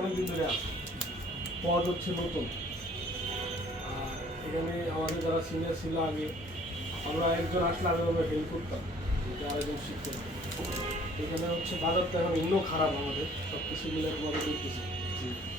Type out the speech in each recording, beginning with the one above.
অনেকদিন ধরে আছে। পদ হচ্ছে নতুন। আর এখানে আমাদের যারা সিনিয়র ছিল আগে আমরা একজন আসলে আগে আমরা হেল্প করতাম আরেকজন শিখতে এখানে হচ্ছে বাজারটা এখন অন্য খারাপ আমাদের সব কিছু মিলে মনে করতেছি।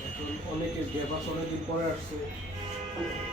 এখন অনেকে গ্যাপ আছে অনেকদিন পরে আসছে।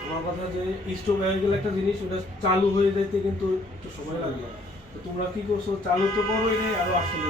আমার কথা যে স্টোভ হয়ে গেলে একটা জিনিস ওটা চালু হয়ে যাইতে কিন্তু একটু সময় লাগল। তো তোমরা কি করছ? চালু তো করোই নেই আরও আসলে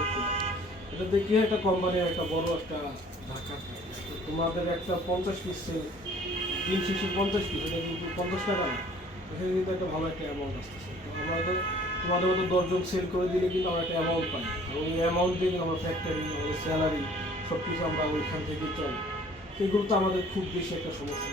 এটাতে কি একটা কোম্পানির একটা বড় একটা ধাক্কা তোমাদের একটা পঞ্চাশ পিস সেল তিন শিশু পঞ্চাশ পিস এটা কিন্তু পঞ্চাশ টাকা না। এখানে কিন্তু একটা ভালো একটা অ্যামাউন্ট আসতেছে। তো আমরা তো তোমাদের মতো দশজন সেল করে দিলে কিন্তু আমরা একটা অ্যামাউন্ট পাই। এবং এই অ্যামাউন্ট দিয়ে কিন্তু আমরা ফ্যাক্টরি আমাদের স্যালারি সব কিছু আমরা ওইখান থেকে চলি। এগুলো তো আমাদের খুব বেশি একটা সমস্যা।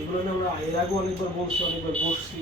এগুলো নিয়ে আমরা এর আগেও অনেকবার বলছি, অনেকবার বসছি।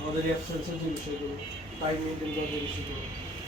আমাদের অ্যাবসেন্সের যে বিষয়গুলো টাইম মেনটেন করার যে বিষয়গুলো।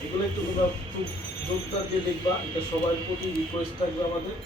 এগুলো একটু তোমরা খুব জোরদার দিয়ে দেখবা। এটা সবার প্রতি রিকোয়েস্ট থাকবে আমাদের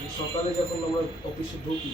যে সকালে যখন আমরা অফিসে ঢুকি,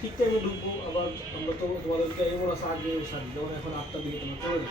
ঠিক টাইমে ঢুকবো, আবার আমরা তো তোমাদেরকে এমন আছে আগে সারি যেমন এখন আটটার দিকে তোমরা চলে যাবে।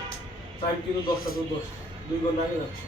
টাইম কিন্তু দশটা তো দশ, দুই ঘণ্টা আগে যাচ্ছে।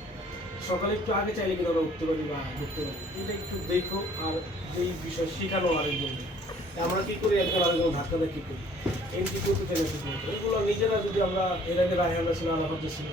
সকালে একটু আগে চাইলে কিন্তু আমরা উঠতে পারি বা ঢুকতে পারি। এটা একটু দেখো আর যেই বিষয় শেখানো আরেকজনকে আমরা কী করি? একজন আরেকজন ধাক্কা দিয়ে কি করি? এন্ট্রি করতে চাইলে এগুলো নিজেরা যদি আমরা এর আগে রায়হানা ছিল আলাপাতে ছিল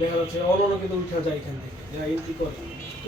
দেখা যাচ্ছে অন্য কিন্তু উঠে যায় এখান থেকে, যারা এন্ট্রি করে।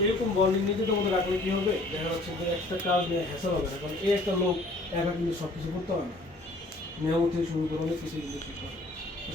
এরকম বন্ডিং নিজেদের মধ্যে রাখলে কি হবে? দেখা যাচ্ছে যে একটা কাজ নিয়ে হ্যাসেল হবে না, কারণ এই একটা লোক একা কিন্তু সব কিছু করতে পারে না। মেয়ামত থেকে শুরু করে অনেক কিছু কিন্তু ঠিক করে।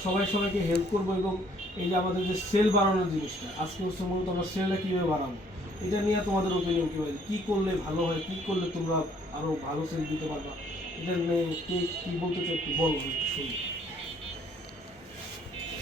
সবাই সবাইকে হেল্প করব এবং এই যে আমাদের যে সেল বাড়ানোর জিনিসটা আজকে হচ্ছে মূলত আমরা সেলটা কীভাবে বাড়াবো এটা নিয়ে তোমাদের ওপিনিয়ন কী হয় কী করলে ভালো হয়? কী করলে তোমরা আরও ভালো সেল দিতে পারবা? এটা নিয়ে কে কী বলতে চাও একটু বলো, একটু শুনি।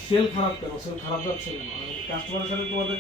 সেল খারাপ কেন? সেল খারাপ যাচ্ছে কেন? কাস্টমারের সাথে তোমাদের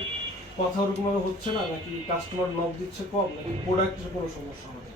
কথা ওরকমভাবে হচ্ছে না? নাকি কাস্টমার নক দিচ্ছে কম? নাকি প্রোডাক্টের কোনো সমস্যা আমাদের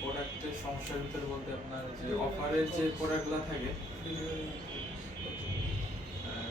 প্রোডাক্টের সমস্যার ভিতরে বলতে আপনার যে অফারের যে প্রোডাক্টগুলো থাকে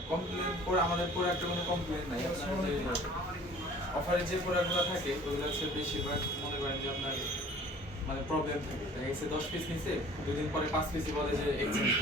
কমপ্লেন করে আমাদের প্রোডাক্টের কোনো কমপ্লেন নাই। যে অফারের যে প্রোডাক্টগুলো থাকে ওগুলো হচ্ছে বেশিরভাগ মনে করেন যে আপনার মানে প্রবলেম থাকে। দেখা গেছে দশ পিস নিছে দুদিন পরে পাঁচ পিসই বলে যে এক্সচেঞ্জ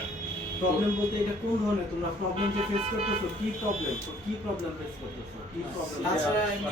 প্রবলেম বলতে এটা কোন ধরনের? তোমরা প্রবলেম যে ফেস করতেছো কি প্রবলেম কি প্রবলেম ফেস করতেছো? কি প্রবলেম তাছাড়া এমনি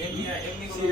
এমনি এমনি কোনো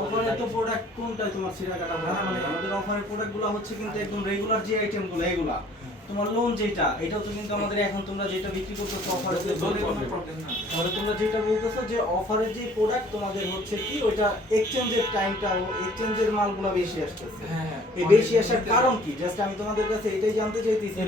অফারে তো প্রোডাক্ট কোনটা তোমার সিরা কাটা না, মানে- আমাদের অফারের প্রোডাক্টগুলো হচ্ছে কিন্তু একদম রেগুলার যে আইটেমগুলো এগুলা। তোমার লোন যেটা এটাও তো কিন্তু আমাদের এখন তোমরা যেটা বিক্রি করতেছো অফারে যে দলে কোনো প্রবলেম না। তাহলে তোমরা যেটা বলতেছো যে অফারের যে প্রোডাক্ট তোমাদের হচ্ছে কি ওইটা এক্সচেঞ্জের টাইমটা ও এক্সচেঞ্জের মালগুলো বেশি আসতেছে। হ্যাঁ হ্যাঁ এই বেশি আসার কারণ কি? জাস্ট আমি তোমাদের কাছে এটাই জানতে চাইতেছি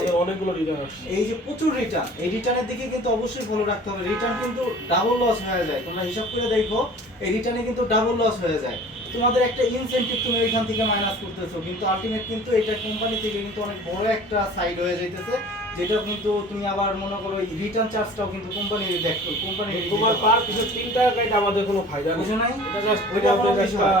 অনেকগুলো রিটার্ন আসছে। এই যে প্রচুর রিটার্ন এই রিটার্নের দিকে কিন্তু অবশ্যই ফলো রাখতে হবে। রিটার্ন কিন্তু ডাবল লস হয়ে যায়। তোমরা হিসাব করে দেখো এই রিটার্নে কিন্তু ডাবল লস হয়ে যায়। তোমাদের একটা ইনসেনটিভ তুমি এখান থেকে মাইনাস করতেছো। কিন্তু আলটিমেট কিন্তু এটা কোম্পানি থেকে কিন্তু অনেক বড় একটা সাইড হয়ে যাইতেছে যেটা কিন্তু তুমি আবার মনে করো রিটার্ন চার্জটাও কিন্তু কোম্পানির দেখো কোম্পানি তোমার পার পিছু তিন টাকা কাইতে আমাদের কোনো ফায়দা বুঝো নাই? এটা জাস্ট ওইটা ওইটা আমাদের কিছু একটা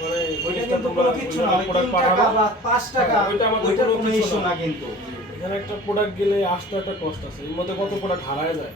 মানে ওইটা কিন্তু কোনো কিছু না। প্রোডাক্ট টাকা বা পাঁচ টাকা হ্যাঁ, ওইটা আমাদের কোনো ইস্যু না। কিন্তু। এখানে একটা প্রোডাক্ট গেলে আসতে একটা কষ্ট আছে। এর মধ্যে কত প্রোডাক্ট হারায় যায়?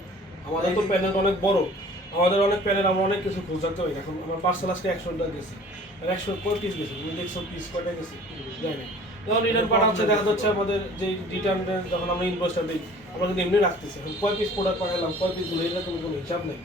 আমাদের তো প্যানেল অনেক বড়। আমাদের অনেক প্যানেল, আমরা অনেক কিছু খোঁজ রাখতে পারি এখন আমার পার্সেল আজকে একশোটা গেছে। একশো কয় পিস গেছে? তুমি দেখছ পিস কয়টা গেছে? জানি না। যখন রিটার্ন পাঠাচ্ছে দেখা যাচ্ছে আমাদের যে রিটার্ন যখন আমরা ইনভয়েসটা দিই, আমরা কিন্তু এমনি রাখতেছি। এখন কয় পিস প্রোডাক্ট পাঠালাম, কয় পিসগুলো, এরকম কোনো হিসাব নেই।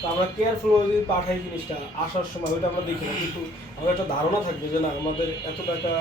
তো আমরা কেয়ারফুল যদি পাঠাই জিনিসটা, আসার সময়, ওইটা আমরা দেখি না। কিন্তু আমার একটা ধারণা থাকবে যে, না, আমাদের এত টাকা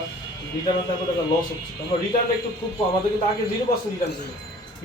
রিটার্ন এত টাকা লস হচ্ছে। আমরা রিটার্নটা একটু খুব। আমাদের কিন্তু আগে জিরো পার্সেন্ট রিটার্ন ছিল।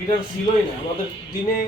রিটার্ন ছিলই না। আমাদের দিনে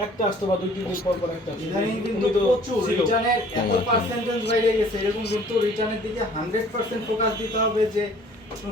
একটা আসতো বা দুই তিন দিন পর পর একটা ইদানিং কিন্তু প্রচুর রিটার্নের এত পার্সেন্টেজ বাইরে গেছে এরকম কিন্তু রিটার্নের দিকে হান্ড্রেড পার্সেন্ট ফোকাস দিতে হবে যে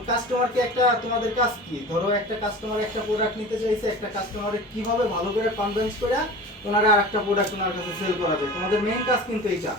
কাস্টমারকে একটা তোমাদের কাজ কি? ধরো একটা কাস্টমার একটা প্রোডাক্ট নিতে চাইছে একটা কাস্টমারে কীভাবে ভালো করে কনভিন্স করে ওনারা আর একটা প্রোডাক্ট ওনার কাছে সেল করা যায়? তোমাদের মেইন কাজ কিন্তু এইটা।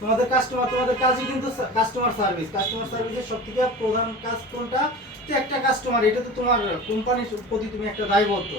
তোমাদের কাস্টমার তোমাদের কাজই কিন্তু কাস্টমার সার্ভিস কাস্টমার সার্ভিসের সব থেকে প্রধান কাজ কোনটা? যে একটা কাস্টমার এটা তো তোমার কোম্পানির প্রতি তুমি একটা দায়বদ্ধ।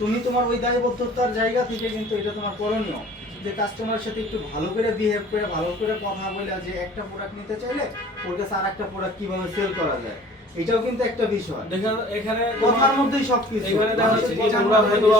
তুমি তোমার ওই দায়বদ্ধতার জায়গা থেকে কিন্তু এটা তোমার করণীয়। যে কাস্টমারের সাথে একটু ভালো করে বিহেভ করে ভালো করে কথা বলে যে একটা প্রোডাক্ট নিতে চাইলে ওর কাছে আর একটা প্রোডাক্ট কীভাবে সেল করা যায়? এটাও কিন্তু একটা বিষয়। দেখা এখানে কথার মধ্যেই সবকিছু। এখানে দেখা যাচ্ছে যে মধ্যেই হয়তো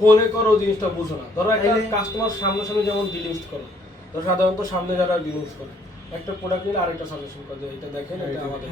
ফোনে করো জিনিসটা বুঝো না। ধরো একটা কাস্টমার সামনাসামনি যেমন ডিলিংস করো। তো সাধারণত সামনে যারা ডিলিংস করে একটা প্রোডাক্ট নিলে আরেকটা সাজেশন করে যে এটা দেখেন এটা আমাদের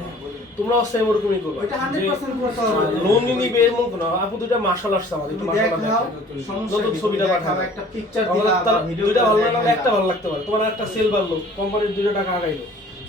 তোমরাও সেম ওরকমই করবে। ওইটা 100% করতে হবে। লোন নিবে এমন কোনো আপু দুইটা মার্শাল আসছে আমাদের একটু মার্শাল? ছবিটা পাঠাও একটা পিকচার দুইটা ভালো। লাগলে একটা ভালো লাগতে পারে। তোমার একটা সেল বাড়লো কোম্পানির দুইটা টাকা আগাইলো।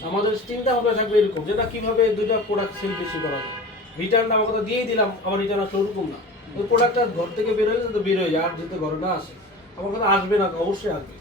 আমাদের চিন্তা ভাবনা থাকবে এরকম যেটা কীভাবে দুইটা প্রোডাক্ট সেল বেশি করা যায়। রিটার্ন আমার কথা দিয়েই দিলাম আমার রিটার্ন আসলে ওরকম না। ওই প্রোডাক্টটা ঘর থেকে বের হয়ে তো বের হয়ে যায়। আর যেতে ঘরে না আসে আমার কথা আসবে না অবশ্যই আসবে।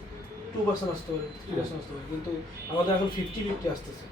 টু পার্সেন্ট আসতে পারে থ্রি পার্সেন্ট আসতে পারে কিন্তু আমাদের এখন ফিফটি ফিফটি আসতেছে।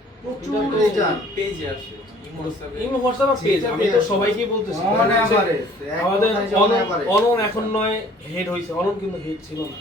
অনন এখন নয় হেড হয়েছে অনন কিন্তু হেড ছিল না।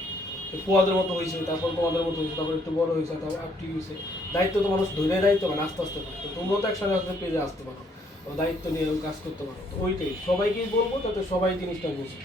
মতো হয়েছে তারপর তোমাদের মতো হয়েছে তারপর একটু বড় হয়েছে তারপর আপটি হয়েছে দায়িত্ব তো মানুষ ধরে দায়িত্ব মানে আস্তে আস্তে পারে তো তোমরাও তো একসাথে আসতে পেজে আসতে পারো। দায়িত্ব নিয়ে কাজ করতে পারো। তো ওইটাই। সবাইকেই বলব যাতে সবাই জিনিসটা বুঝে।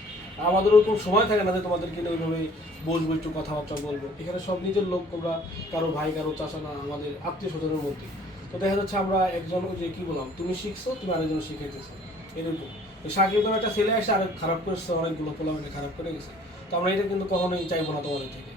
আমাদের ওরকম সময় থাকে না যে তোমাদের কিনে ওইভাবে বসবো, একটু কথাবার্তা বলব। এখানে সব নিজের লোক, তোমরা কারও ভাই, কারও চাচা না, আমাদের আত্মীয় স্বজনের মধ্যে। তো দেখা যাচ্ছে আমরা একজন যে কি বললাম, তুমি শিখছো, তুমি আরেকজন শিখাইতেছো। এরকম। সাকিব তোমার একটা ছেলে এসে আরেক খারাপ করেছে অনেকগুলো পোলামেন্টে খারাপ করে গেছে। তো আমরা এটা কিন্তু কখনোই চাইব না তোমাদের থেকে।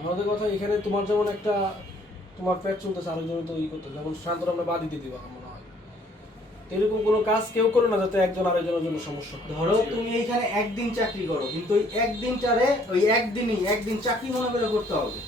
আমাদের কথা এখানে তোমার যেমন একটা তোমার পেট চলতেছে আরেকজন তো ই করতে যেমন শান্তর আমরা বাদ দিতে দিবা এরকম কোনো কাজ কেউ করো না যাতে একজন আরেকজনের জন্য সমস্যা ধরো তুমি এইখানে একদিন চাকরি করো, কিন্তু ওই একদিনটারে ওই একদিনই একদিন চাকরি মনে করে করতে হবে।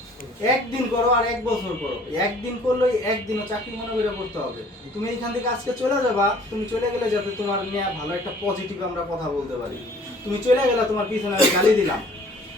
একদিন করো আর এক বছর করো। একদিন করলে একদিনও চাকরি মনে করে করতে হবে। তুমি এইখান থেকে আজকে চলে যাবা, তুমি চলে গেলে যাতে তোমার নিয়ে ভালো একটা পজিটিভ আমরা কথা বলতে পারি। তুমি চলে গেলে তোমার পিছনে আমি গালি দিলাম।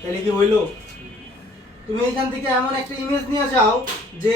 তাহলে কি হইল? তুমি এইখান থেকে এমন একটা ইমেজ নিয়ে যাও যে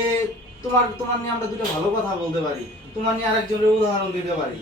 তোমার তোমার নিয়ে আমরা দুটো ভালো কথা বলতে পারি। তোমার নিয়ে আরেকজনের উদাহরণ দিতে পারি।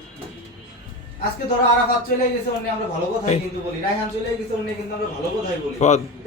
আজকে ধরো আরাফাত চলে গেছে অন্য আমরা ভালো কথাই কিন্তু বলি। রায়হান চলে গেছে অন্য কিন্তু আমরা ভালো কথাই বলি।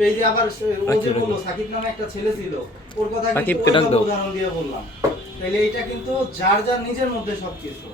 এই যে আবার ও যে বলল সাকিব নামে একটা ছেলে ছিল ওর কথা কিন্তু। উদাহরণ দিয়ে বললাম। তাইলে এটা কিন্তু যার যার নিজের মধ্যে সবকিছু।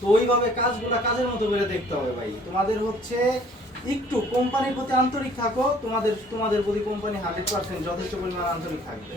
তো ওইভাবে কাজগুলা কাজের মতো করে দেখতে হবে ভাই। তোমাদের হচ্ছে একটু কোম্পানির প্রতি আন্তরিক থাকো তোমাদের তোমাদের প্রতি কোম্পানি হান্ড্রেড পার্সেন্ট যথেষ্ট পরিমাণ আন্তরিক থাকবে।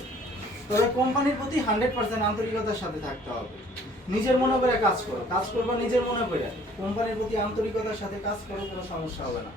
তবে কোম্পানির প্রতি হান্ড্রেড পার্সেন্ট আন্তরিকতার সাথে থাকতে হবে। নিজের মনে করে কাজ করো। কাজ করবা নিজের মনে করে। কোম্পানির প্রতি আন্তরিকতার সাথে কাজ করো, কোনো সমস্যা হবে না।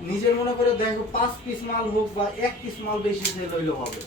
নিজের মনে করে দেখো পাঁচ পিস মাল হোক বা এক পিস মাল বেশি সেল হইলেও হবে।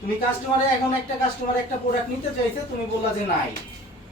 তুমি কাস্টমারে এখন একটা কাস্টমার একটা প্রোডাক্ট নিতে চাইছে, তুমি বললা যে নাই।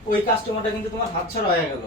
ওই কাস্টমারটা কিন্তু তোমার হাতছাড়া হয়ে গেল।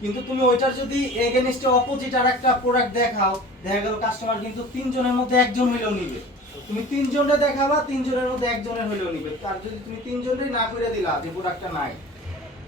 কিন্তু তুমি ওইটার যদি এগেনিস্টে অপোজিট আর একটা প্রোডাক্ট দেখাও, দেখা গেল কাস্টমার কিন্তু তিনজনের মধ্যে একজন হইলেও নিবে। তুমি তিনজনে দেখাবা, তিনজনের মধ্যে একজনের হইলেও নিবে। তার যদি তুমি তিনজনেরই না করে দিলা যে প্রোডাক্টটা নাই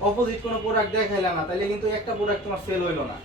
অপোজিট কোনো প্রোডাক্ট দেখাইলা না তাহলে কিন্তু একটা প্রোডাক্ট তোমার সেল হইল না।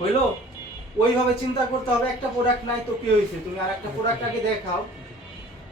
হইল? ওইভাবে চিন্তা করতে হবে, একটা প্রোডাক্ট নাই তো কি হয়েছে তুমি আর একটা প্রোডাক্ট আগে দেখাও।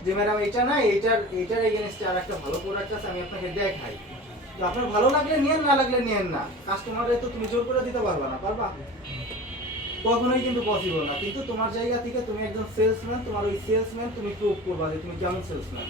যে ম্যাডাম এটা নাই এটার এটার এগেনস্টে আর একটা ভালো প্রোডাক্ট আছে, আমি আপনাকে দেখাই। তো আপনার ভালো লাগলে নিয়েন, না লাগলে নিয়েন না। কাস্টমারে তো তুমি জোর করে দিতে পারবা না, পারবা? কখনোই কিন্তু পসিবল না। কিন্তু তোমার জায়গা থেকে তুমি একজন সেলসম্যান তোমার ওই সেলসম্যান তুমি প্রুভ করবা যে তুমি কেমন সেলসম্যান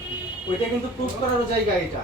ওইটা কিন্তু প্রুভ করারও জায়গা এটা।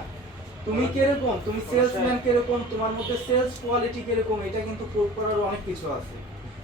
তুমি কীরকম? তুমি সেলসম্যান কীরকম? তোমার মধ্যে সেলস কোয়ালিটি কীরকম? এটা কিন্তু প্রুভ করার অনেক কিছু আছে।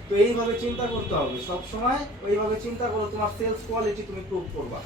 তো এইভাবে চিন্তা করতে হবে। সব সময় ওইভাবে চিন্তা করো, তোমার সেলস কোয়ালিটি তুমি প্রুভ করবা।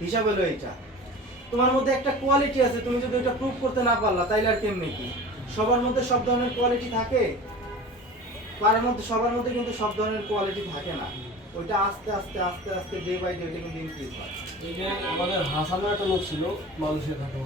হিসাব হলো এইটা। তোমার মধ্যে একটা কোয়ালিটি আছে, তুমি যদি ওইটা প্রুভ করতে না পারলা, তাইলে আর কেমনে কি? সবার মধ্যে সব ধরনের কোয়ালিটি থাকে? কার মধ্যে, সবার মধ্যে কিন্তু সব ধরনের কোয়ালিটি থাকে না। ওইটা আস্তে আস্তে আস্তে আস্তে ডে বাই ডে ওইটা কিন্তু ইনক্রিজ হয়। এই যে আমাদের হাসানের একটা লোক ছিল, মালয়েশিয়া থাকে।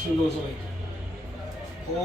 ছিল সবাইকে ও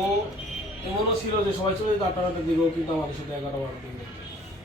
এমনও ছিল যে সবাই চলে যেত আটটা নটা কিন্তু আমাদের সাথে এগারো বারো দিন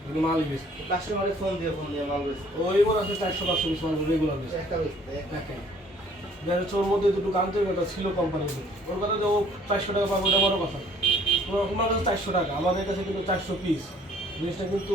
কিন্তু মালই বেশি। কাস্টমারে ফোন দিয়ে ফোন দিয়ে মাল বেচতে ওই মনে আছে চারশো পাঁচশো পিস মাল রেগুলার বেশি। একটা বেচতে একটা একাই দেখা যাচ্ছে ওর মধ্যে দুটো আন্তরিকতা ছিল কোম্পানির ওর কথা যে ও চারশো টাকা পাবো ওটা বড় কথা। ওর ওনার কাছে চারশো টাকা আমাদের কাছে কিন্তু চারশো পিস জিনিসটা কিন্তু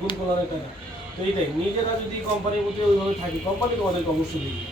গুণ করার টাকা। তো এইটাই নিজেরা যদি কোম্পানির প্রতি ওইভাবে থাকি কোম্পানি তোমাদেরকে অবশ্যই দিবে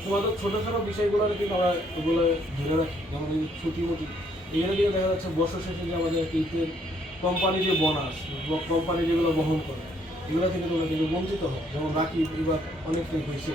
আর তোমাদের ছোটোখাটো বিষয়গুলো কিন্তু আমরা ওগুলো ধরে রাখি। যেমন এই ছুটি মুটি এগুলো কিন্তু দেখা যাচ্ছে বছর শেষে যে আমাদের ঈদের কোম্পানি যে বোনাস কোম্পানি যেগুলো বহন করে, এগুলো থেকে তোমরা কিন্তু বঞ্চিত হয় যেমন রাখি এবার অনেকটাই হয়েছে।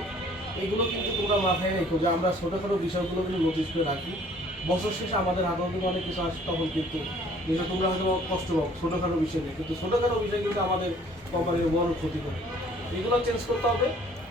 এগুলো কিন্তু তোমরা মাথায় রেখো যে আমরা ছোটোখাটো বিষয়গুলো কিন্তু নোটিস করে রাখি। বছর শেষে আমাদের হাতেও কিন্তু অনেক কিছু আসে, তখন কিন্তু যেটা তোমরা হয়তো কষ্ট পাও ছোটোখাটো বিষয় নিয়ে। কিন্তু ছোটোখাটো বিষয় কিন্তু আমাদের কোম্পানির বড় ক্ষতি করে। এগুলো চেঞ্জ করতে হবে।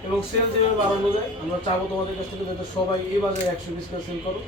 এবং সেল যেভাবে বাড়ানো যায়, আমরা চাবো তোমাদের কাছ থেকে যাতে সবাই এই বাজারে একশো বিশ করে সেল করো।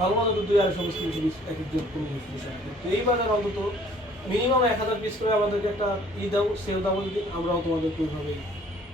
ভালো মতো দুই আড়াইশো বিশ তিনশো বিশ এক একজন কোনো। কিন্তু এই বাজারে অন্তত মিনিমাম এক হাজার পিস করে আমাদেরকে একটা ই দাও সেল দাও যদি আমরাও তোমাদেরকে ওইভাবেই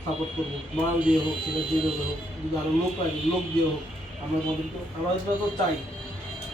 সাপোর্ট করব। মাল দিয়ে হোক, সেটা যেভাবে হোক, যদি আরও লোক লাগে, লোক দিয়ে হোক, আমরা তোমাদেরকে আমাদের তো চাই,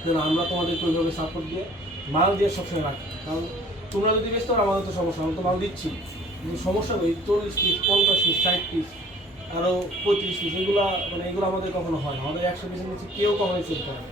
যেন আমরা তোমাদেরকে ওইভাবে সাপোর্ট দিয়ে মাল দিয়ে সবসময় রাখি। কারণ তোমরা যদি পারো আমাদের তো সমস্যা, আমরা তো মাল দিচ্ছি। কিন্তু সমস্যা নেই চল্লিশ পিস পঞ্চাশ পিস ষাট পিস আরও পঁয়ত্রিশ পিস এগুলো মানে এগুলো আমাদের কখনো হয় না। আমাদের একশো পিসের নিচে কেউ কখনো চেক করে।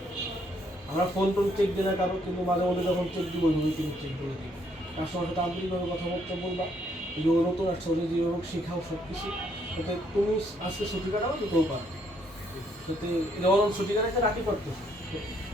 আমরা ফোন টোন চেক দিই না কারও, কিন্তু মাঝে মধ্যে যখন চেক দিব, ওইভাবে কিন্তু চেক করে দিই। কাস্টমার সাথে আন্তরিকভাবে কথাবার্তা বলবা যে ও নতুন আসছে ওদের যেভাবে হোক, শেখাও সব কিছু যাতে তুমি আজকে ছুটি কাটাও তো কেউ পারবে যাতে যেমন ছুটি কাটাইতে রাখি পারতেছে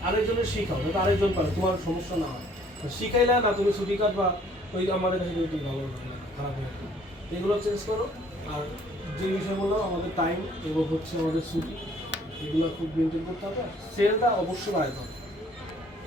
আরেকজনের শিখাও, যাতে আরেকজন পারে, তোমার সমস্যা না হয়। আর শিখাইলে না, তুমি ছুটি কাটবা ওই আমাদের কাছে ভালো খারাপ হয়ে এগুলো চেঞ্জ করো, আর যে বিষয় বললাম আমাদের টাইম এবং হচ্ছে আমাদের ছুটি এগুলো খুব মেনটেন করতে হবে। সেলটা অবশ্যই বাড়াইতে হবে।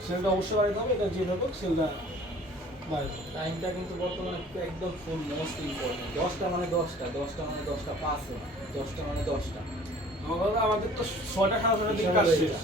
সেলটা অবশ্যই বাড়াইতে হবে এটা যে হোক সেলটা হবে। টাইমটা কিন্তু বর্তমানে একদম ফুল মোস্ট ইম্পর্টেন্ট দশটা মানে দশটা দশটা মানে দশটা পাঁচ দশটা মানে দশটা। আমাদের আমাদের তো ছয়টা সাড়ে ছটার দিকে কাজ শেষ।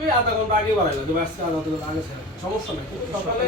ওই আধা ঘণ্টা আগে বাড়াইলো যে আজকে আধা ঘণ্টা আগে ছেড়ে সমস্যা নেই। সকালে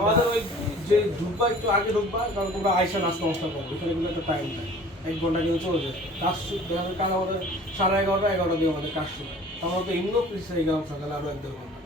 আমাদের ওই যে ঢুকবা, একটু আগে ঢুকবা, কারণ তোমরা আইসা নাস্তা মাস্তা করব এখানে কিন্তু একটা টাইম থাকে এক ঘণ্টা কিন্তু চলে যায়। কাজ দেখা যায় কাজ আমাদের সাড়ে এগারোটা এগারোটা দিয়ে আমাদের কাজ শুরু আমরা তো এমনিও পিছিয়ে গেলাম সকালে আরও এক দেড় ঘণ্টা।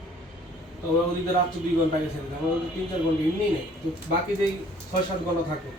তো আমরা ওদিকে রাত্রে দুই ঘণ্টা আগে ছেড়ে দিই আমরা ওদিকে তিন চার ঘণ্টা এমনিই নেই। তো বাকি যেই ছয় সাত ঘণ্টা থাকে,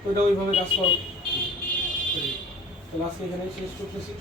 তো এটা ওইভাবে কাজ করো। তাহলে আজকে এখানে শেষ করতেছি।